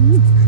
Mm-hmm.